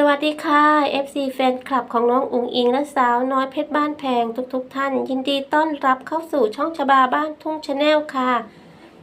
สวัสดีค่ะ FC แฟนคลับของน้องอุ๋งอิงและสาวน้อยเพชรบ้านแพงทุกๆทท่าน ยินดีต้อนรับเข้าสู่ช่องชบาบ้านทุ่งชาแนลค่ะ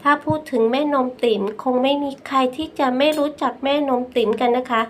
ถ้าพูดถึงแม่นมติ๋มคงไม่มีใครที่จะไม่รู้จักแม่นมติ๋มกันนะคะ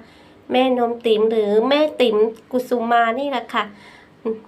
แม่นมติ๋มหรือแม่ติ๋มกุสุมานี่แหละค่ะ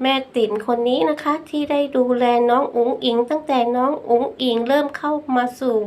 แม่ติ๋มคนนี้นะคะที่ได้ดูแลน้องอุ๋งอิง ตั้งแต่น้องอุ๋งอิงเริ่มเข้ามาสู่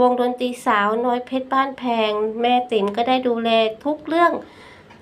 วงดนตรีสาวน้อยเพชรบ้านแพง แม่ติ๋มก็ได้ดูแลทุกเรื่อง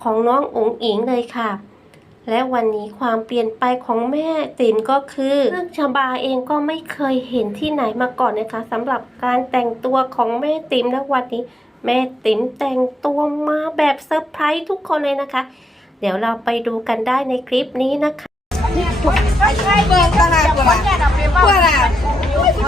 ของน้องอุ๋งอิงเลยค่ะ และวันนี้ความเปลี่ยนไปของแม่ติ๋มก็คือซึ่งชบาเองก็ไม่เคยเห็นที่ไหนมาก่อนนะคะสำหรับการแต่งตัวของแม่ติ๋มนะวันนี้ แม่ติ๋มแต่งตัวมาแบบเซอร์ไพรส์ทุกคนเลยนะคะ เดี๋ยวเราไปดูกันได้ในคลิปนี้นะคะเบิ่งตลาดก่อนเพื่อนอะ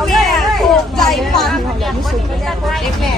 แม่ถูกใจฟังเด็กแม่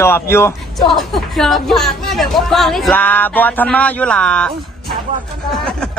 จอบอยู่ชอบชอบอยากแม่แบบว่าฟังนี่ลาบอทันมาอยู่ลา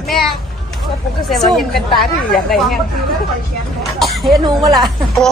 แม่ซุ่มเป็นตาที่อยากได้เงี้ย เฮ็ดหนูมาล่ะโอ้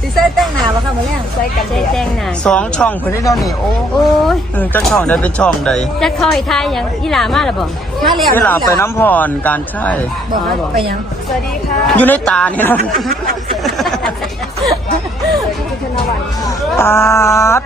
สิใส่แต่งหน้าบ่ค่ะมื้อแรงใส่กันได้แต่งหน้าสองช่องคนที่เท่านี้โอ้โอ้ยอืมจะช่องใดเป็นช่องใดจะคอยทายอย่างอีหลามาหรือบ่มาแล้วเวลาไปน้ำพรการใช่บอกว่าไปยังสวัสดีค่ะอยู่ในตานี่นะตาด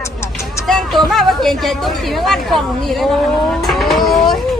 แต่งตัวมาว่าเกรงใจตุ้มสีไม่งานกล่องนี่เลยนะโอ้ยดำงูเ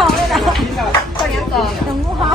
ห่าเลยนะก็ยังก่อนดำงูเห่า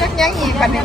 ยังยังอีกปันนี้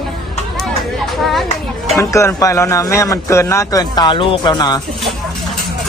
มันเกินไปแล้วนะแม่ มันเกินหน้าเกินตาลูกแล้วนะ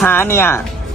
หาเนี่ย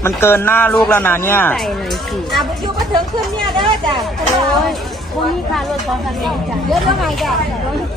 มันเกินหน้าลูกแล้วนะเนี่ยใจหน่อยสิอะบุญยูมาถึงขึ้นเนี่ยเด้อจ้ะโอ้ยวันนี้ค่ะรถสองคันนี้จ้ะเดี๋ยวเดี๋ยวไงจ้ะ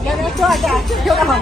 เดี๋ยวเดี๋ยวช่วยจ้ะช่วยกันหน่อย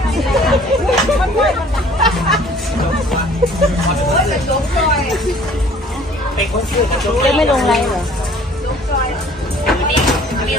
จะไม่ลงไรเหรอ นี่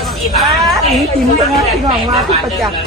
ติ๋มเป็นไงพี่น้องมาที่ประจักษ์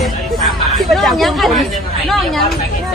ที่ประจักษ์ยังค่ะน้องยัง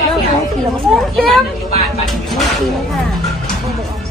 น้องยังสีน้ำเต็มสีค่ะ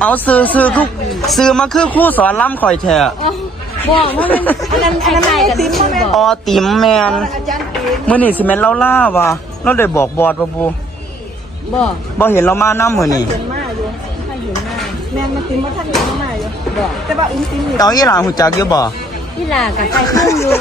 เอาซื้อซื้อทุกซื้อมาคือคู่สอนล่ำข่อยแท้บอกว่ามันอันนั้นอันนั้นอะไรกันที่บอกออติมแมนอาจารย์ติ๋มมื่อนี่สิแมนเล่าล่าวะเราได้บอกบอดปะปูบอกบ่เห็นเรามาน้ำมือนี่เป็นมาอยู่ถ้าอยู่หน้าแม่มาติ๋มมาท่านอยู่มาอยู่บอกแต่ว่าอุ้งติ๋มนี่เอาอีหลานหูจักอยู่บ่อี หลากับใจขึ้นอยู่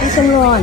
อีสมรอน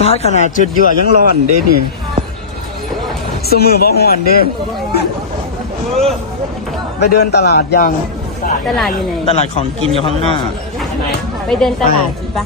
ถ้าขนาดชุดอยู่อะยังร้อนเด้นี่สมือบ่ฮ้อนเด้ไปเดินตลาดยัง ตลาดอยู่ไหน ตลาดของกินอยู่ข้างหน้า ไปเดินตลาดสิปะ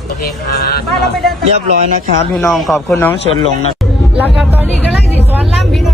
เรียบร้อยนะครับพี่น้องขอบคุณน้องเฉินหลงนะ แล้วก็ตอนนี้กำลังสิสอนล่ำพี่น้อง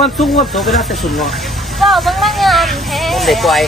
ความสุขความโศกเวลาแต่สุดงอก็บังมางานแท้เด็กปล่อย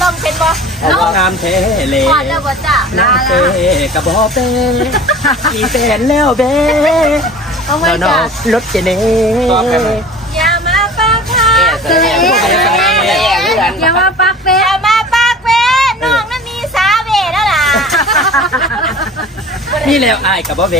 ต้องเป็นบ่เอาน้องงามเทเลก่อนแล้วบ่จ้ะน้ำเตกระบอเป้มีแฟนแล้วเบ้เอาไว้แล้วน้อจ้ะงรถเจเน่อย่ามาปากค่ะอย่ามาปากเฟอย่ามาปากเฟน้องนั่นมีสาเวแล้วล่ะนี่แล้วอายกับบ่เบ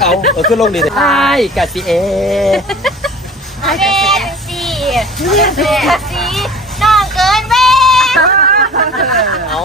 เอาเออขึ้นลงดิอายกับสิเอ เว สีเสีน้องเกินเวเอา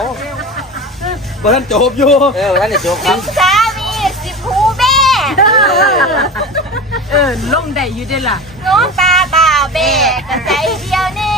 บ่ทันจบอยู่เออบ่ทันจบเป็นสามีสิผูเบ้เออลงได้อยู่ได้ล่ะน้องตาบ่าวเบ้กระใจเดียวแน่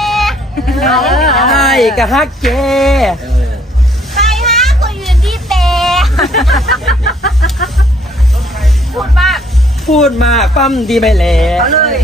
อายกับฮักเจไปหาคนยืนที่แต่พูดว่าพูดมากปั้มดีไปแล้วเอาเลย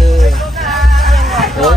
โอ้ย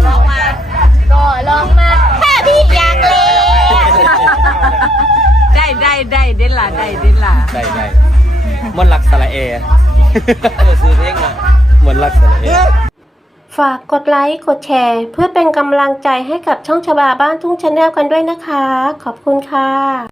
ก็ลองมาถ้าพี่อยากเล่นได้ได้ได้เด็ดล่ะได้เด็ดล่ะได้ได้มอนรักสระเอเออซื้อเพลงมาเหมือนรักสระเอฝากกดไลค์กดแชร์ เพื่อเป็นกำลังใจให้กับช่องชบาบ้านทุ่งชาแนลกันด้วยนะคะ ขอบคุณค่ะ